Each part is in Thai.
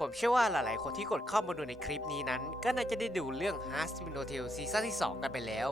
ผมเชื่อว่าหลายๆ คนที่กดเข้ามาดูในคลิปนี้นั้น ก็น่าจะได้ดูเรื่อง h a r s w i n o t a l ซีซั่นที่ 2 กันไปแล้ว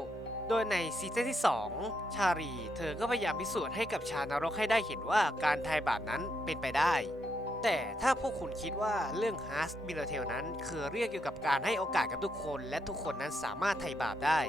โดยในซีซั่นที่ 2 ชารี เธอก็พยายามพิสูจน์ให้กับชาวนรกให้ได้เห็นว่าการทายบาปนั้นเป็นไปได้ แต่ถ้าพวกคุณคิดว่าเรื่อง h a r s w i n o t a l นั้นคือเรื่องเกี่ยวกับการให้โอกาสกับทุกคน และทุกคนนั้นสามารถไถ่บาปได้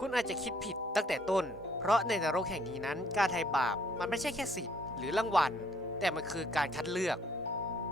คุณอาจจะคิดผิดตั้งแต่ต้น เพราะในนรกแห่งนี้นั้นการไถ่บาปมันไม่ใช่แค่สิทธิ์หรือรางวัลแต่มันคือการคัดเลือก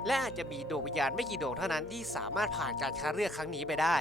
และอาจจะมีดวงวิญญาณไม่กี่ดวงเท่านั้นที่สามารถผ่านการคัดเลือกครั้งนี้ไปได้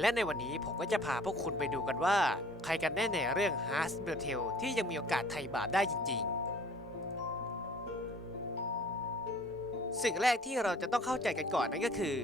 และในวันนี้ผมก็จะพาพวกคุณไปดูกันว่า ใครกันแน่ในเรื่อง h a r s b e r t e l ที่ยังมีโอกาสไถ่บาปได้จริง ๆ สิ่งแรกที่เราจะต้องเข้าใจกันก่อนนั่นก็คือ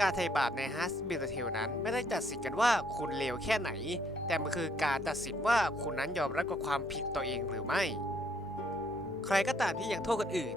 การไถ่บาปใน h a r s b e r t e l นั้น ไม่ได้ตัดสินกันว่าคุณเลวแค่ไหน แต่มันคือการตัดสินว่าคุณนั้นยอมรับกับความผิดตัวเองหรือไม่ ใครก็ตามที่ยังโทษคนอื่น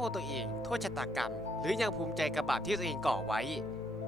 โทษตัวเอง โทษชะตากรรม หรือยังภูมิใจกับบาปที่ตัวเองก่อไว้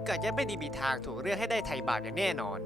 ก็จะไม่ดีมีทางถูกเรียกให้ได้ไถ่บาปอย่างแน่นอน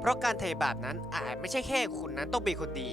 เพราะการไถ่บาปนั้นอาจไม่ใช่แค่คุณนั้นต้องเป็นคนดี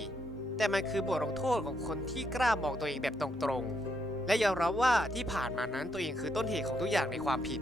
แต่มันคือบทลงโทษของคนที่กล้ามองตัวเองแบบตรงๆ และยอมรับว่าที่ผ่านมานั้นตัวเองคือต้นเหตุของทุกอย่างในความผิด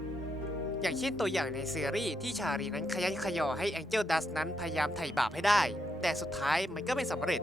อย่างเช่นตัวอย่างในซีรีส์ที่ชารีนั้นขยันขยอให้แองเจิลดัสนั้นพยายามไถ่บาปให้ได้ แต่สุดท้ายมันก็ไม่สำเร็จ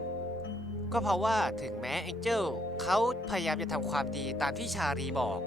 ก็เพราะว่าถึงแม้แองเจิลเขาพยายามจะทำความดีตามที่ชารีบอก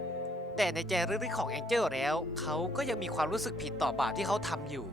แต่ในใจลึกๆของแองเจิลแล้ว เขาก็ยังมีความรู้สึกผิดต่อบาปที่เขาทำอยู่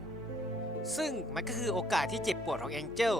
ซึ่งมันก็คือโอกาสที่เจ็บปวดของแองเจิล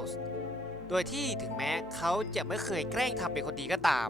โดยที่ถึงแม้เขาจะไม่เคยแกล้งทำเป็นคนดีก็ตาม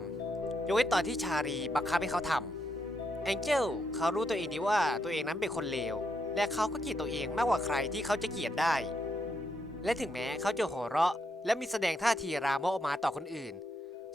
ยกเว้นตอนที่ชารีบังคับให้เขาทำแองเจิลเขารู้ตัวเองดีว่าตัวเองนั้นเป็นคนเลวและเขาก็เกลียดตัวเองมากกว่าใครที่เขาจะเกลียดได้ และถึงแม้เขาจะหัวเราะ และมีแสดงท่าทีรามกออกมาต่อคนอื่น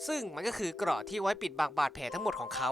ซึ่งมันก็คือเกราะที่ไว้ปิดบังบาดแผลทั้งหมดของเขา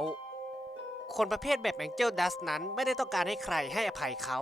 คนประเภทแบบแองเจิลดัสนั้นไม่ได้ต้องการให้ใครให้อภัยเขา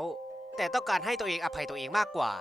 แต่ต้องการให้ตัวเองอภัยตัวเองมากกว่า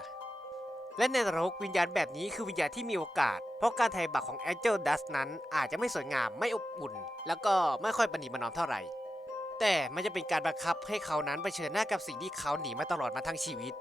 และในนรกวิญญาณแบบนี้คือวิญญาณที่มีโอกาส เพราะการไถ่บาปของแองเจิลดัสนั้นอาจจะไม่สวยงามไม่อบอุ่น แล้วก็ไม่ค่อยประนีประนอมเท่าไหร่ แต่มันจะเป็นการบังคับให้เขานั้นเผชิญหน้ากับสิ่งที่เขาหนีมาตลอดมาทั้งชีวิต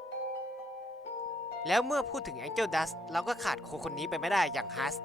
แล้วเมื่อพูดถึง Angel Dust เราก็ขาดคนคนนี้ไปไม่ได้อย่างฮัส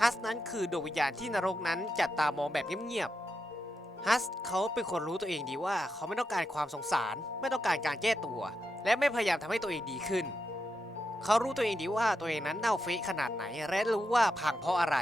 ฮัสนั้นคือดวงวิญญาณที่นรกนั้นจับตามองแบบเงียบๆฮัสเขาเป็นคนรู้ตัวเองดีว่าเขาไม่ต้องการความสงสาร ไม่ต้องการการแก้ตัว และไม่พยายามทำให้ตัวเองดีขึ้น เขารู้ตัวเองดีว่าตัวเองนั้นเน่าเฟะขนาดไหนและรู้ว่าพังเพราะอะไร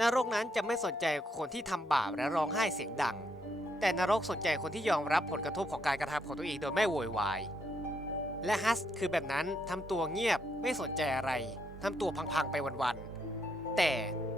นรกนั้นจะไม่สนใจคนที่ทำบาปและร้องไห้เสียงดัง แต่นรกสนใจคนที่ยอมรับผลกระทบของการกระทำของตัวเองโดยไม่โวยวาย และฮัสคือแบบนั้นทำตัวเงียบไม่สนใจอะไรทำตัวพังๆไปวันๆ แต่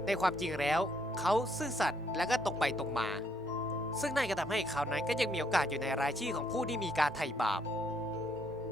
ในความจริงแล้วเขาซื่อสัตย์และก็ตรงไปตรงมา ซึ่งนั่นก็ทำให้เขานั้นก็ยังมีโอกาสอยู่ในรายชื่อของผู้ที่มีการไถ่บาป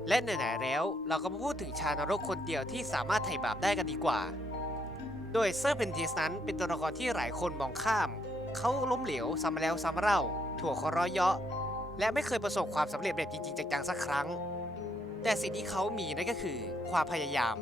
และไหนๆแล้วเราก็มาพูดถึงชาวนรกคนเดียวที่สามารถไถ่บาปได้กันดีกว่า โดยเซอร์เพนเทสนั้นเป็นตัวละครที่หลายคนมองข้าม เขาล้มเหลวซ้ำแล้วซ้ำเล่า ถั่วคอร้อยเยาะ และไม่เคยประสบความสำเร็จแบบจริงๆจังๆสักครั้ง แต่สิ่งที่เขามีนั่นก็คือความพยายาม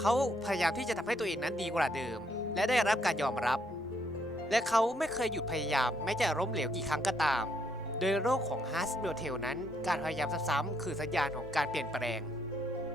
เขาพยายามที่จะทำให้ตัวเองนั้นดีกว่าเดิม และได้รับการยอมรับ และเขาไม่เคยหยุดพยายามแม้จะล้มเหลวกี่ครั้งก็ตาม โดยโรคของฮาร์สเบลเทลนั้น การพยายามซ้ำๆคือสัญญาณของการเปลี่ยนแปลง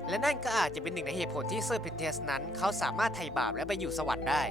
และนั่นก็อาจจะเป็นหนึ่งในเหตุผลที่เซอร์เพนเทสนั้น เขาสามารถไถ่บาปและไปอยู่สวรรค์ได้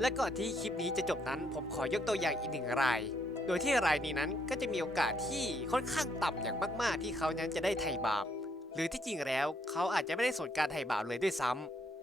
และก่อนที่คลิปนี้จะจบนั้น ผมขอยกตัวอย่างอีกหนึ่งราย โดยที่รายนี้นั้นก็จะมีโอกาสที่ค่อนข้างต่ำอย่างมากๆ ที่เขานั้นจะได้ไถ่บาป หรือที่จริงแล้วเขาอาจจะไม่ได้สนการไถ่บาปเลยด้วยซ้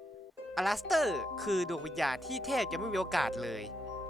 ำอลาสเตอร์ คือดวงวิญญาณที่แทบจะไม่มีโอกาสเลย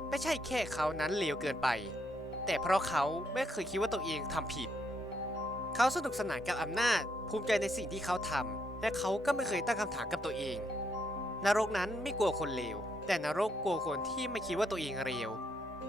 ไม่ใช่แค่เขานั้นเลวเกินไป แต่เพราะเขาไม่เคยคิดว่าตัวเองทำผิด เขาสนุกสนานกับอำนาจ ภูมิใจในสิ่งที่เขาทำและเขาก็ไม่เคยตั้งคำถามกับตัวเอง นรกนั้นไม่กลัวคนเลวแต่นรกกลัวคนที่ไม่คิดว่าตัวเองเลว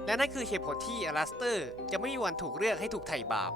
และนั่นคือเหตุผลที่อลาสเตอร์จะไม่มีวันถูกเลือกให้ถูกไถ่บาป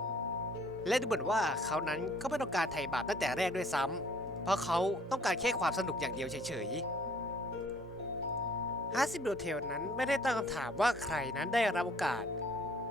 และดูเหมือนว่าเขานั้นก็ไม่ต้องการไถ่บาปตั้งแต่แรกด้วยซ้ำเพราะเขาต้องการแค่ความสนุกอย่างเดียวเฉยๆฮาร์ซิบโดเทลนั้นไม่ได้ตั้งคำถามว่าใครนั้นได้รับโอกาส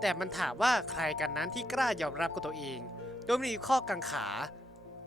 แต่มันถามว่าใครกันนั้นที่กล้ายอมรับกับตัวเอง โดยม่มีข้อกังขา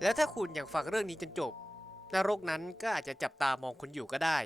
แล้วถ้าคุณอยากฟังเรื่องนี้จนจบนรกนั้นก็อาจจะจับตามองคุณอยู่ก็ได้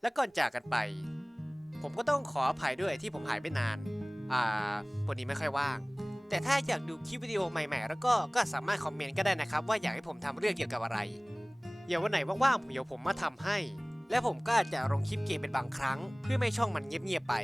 และก่อนจากกันไป ผมก็ต้องขออภัยด้วยที่ผมหายไปนาน อ่าวันนี้ไม่ค่อยว่าง แต่ถ้าอยากดูคลิปวิดีโอใหม่ๆ แล้วก็ก็สามารถคอมเมนต์ก็ได้นะครับ ว่าอยากให้ผมทำเรื่องเกี่ยวกับอะไร เดี๋ยววันไหนว่างๆผมเดี๋ยวผมมาทำให้ และผมก็อาจจะลงคลิปเกมเป็นบางครั้ง เพื่อไม่ให้ช่องมันเงียบๆไป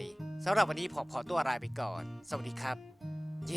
สำหรับวันนี้ผมขอตัวลาไปก่อน สวัสดีครับเ